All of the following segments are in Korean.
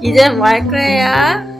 이제 뭐 할 거예요?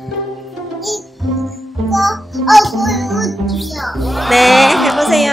이거 얼굴 웃겨. 네, 해보세요.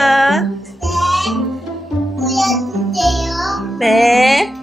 네. 보여주세요. 네.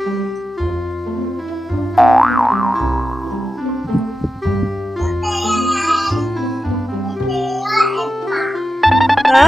어?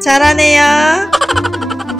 잘하네요.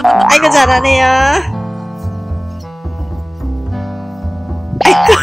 아이고, 잘하네요.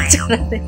아이고, 잘하네요.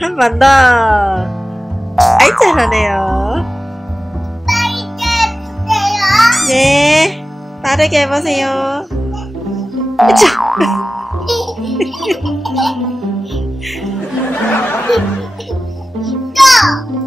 한번 더. 아이, 잘하네요. 네. 빠르게 해보세요. 그쵸?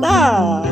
또.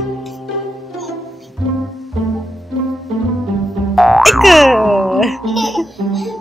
아이고.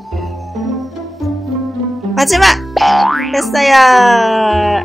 마지막. 됐어요.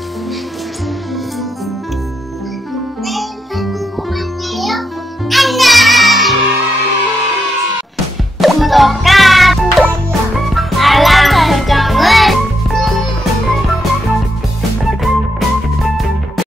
구독과